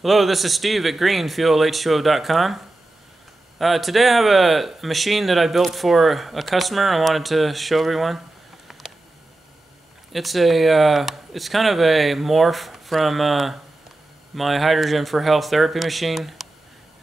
Hello, this is Steve at greenfuelh2o.com. Uh, today I have a machine that I built for a customer I wanted to show everyone. It's a uh, it's kind of a morph from uh, my hydrogen for health therapy machine.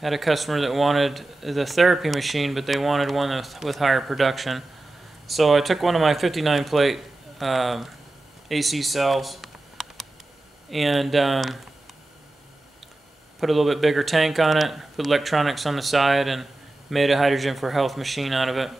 I had a customer that wanted the therapy machine, but they wanted one with, with higher production. So I took one of my 59 plate um, AC cells and um, put a little bit bigger tank on it, put electronics on the side, and made a hydrogen for health machine out of it.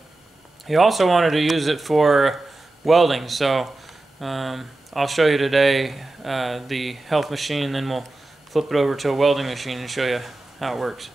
He also wanted to use it for welding, so um, I'll show you today uh, the health machine, then we'll flip it over to a welding machine and show you how it works.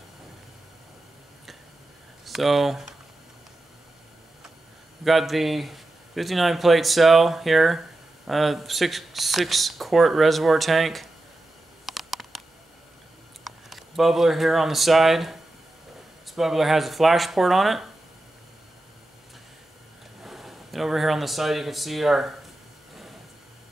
So, we've got the 59 plate cell here, uh, six six quart reservoir tank bubbler here on the side. This bubbler has a flash port on it. And over here on the side you can see our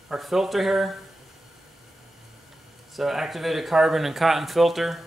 our filter here. So activated carbon and cotton filter.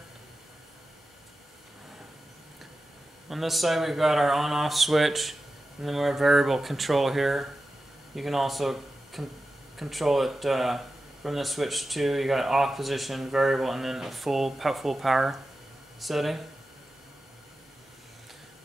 On this side we've got our on-off switch and then we have variable control here. You can also con control it uh, from the switch too. You got off position, variable, and then a full full power setting.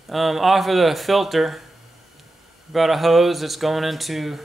Um, off of the filter, I've got a hose that's going into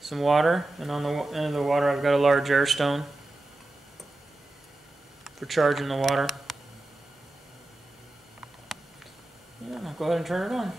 some water, and on the end of the water I've got a large air stone for charging the water. Yeah, I'll go ahead and turn it on.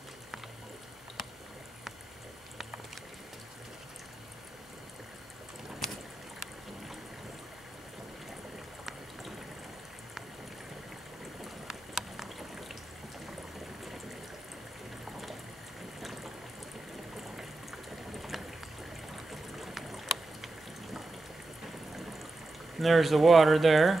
And there's the water there.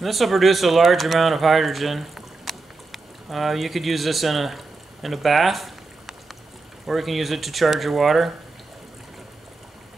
This will produce a large amount of hydrogen. Uh, you could use this in a in a bath, or you can use it to charge your water.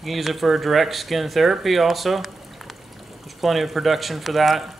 You can use it for direct skin therapy also. There's plenty of production for that.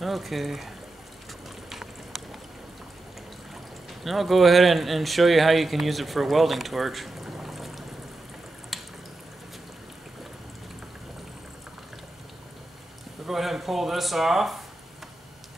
Okay. Now I'll go ahead and, and show you how you can use it for a welding torch. We'll go ahead and pull this off,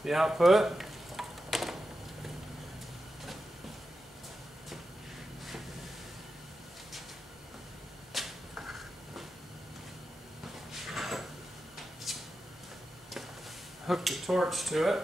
the output. Hook the torch to it.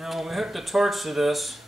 Now when we hook the torch to this,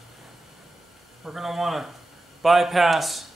we're going to want to bypass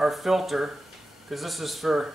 our filter because this is for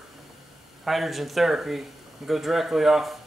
hydrogen therapy and go directly off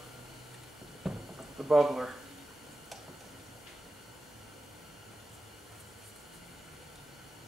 the bubbler.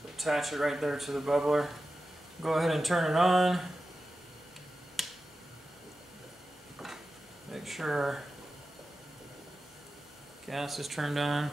So attach it right there to the bubbler. Go ahead and turn it on. Make sure Gas is turned on.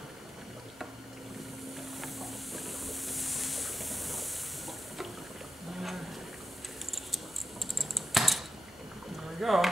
There we go.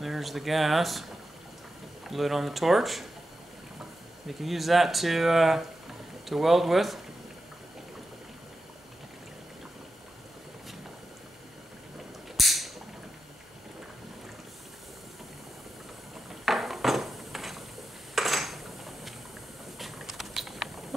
There's the gas. Lid on the torch. You can use that to uh, to weld with.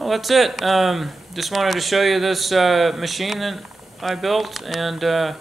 Well, that's it. Um, just wanted to show you this uh, machine that I built, and uh,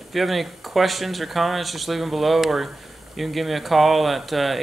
if you have any questions or comments, just leave them below, or you can give me a call at uh,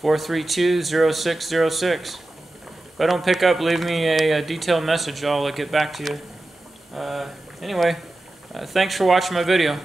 801-432-0606. If I don't pick up, leave me a, a detailed message. I'll uh, get back to you. Uh, anyway, uh, thanks for watching my video.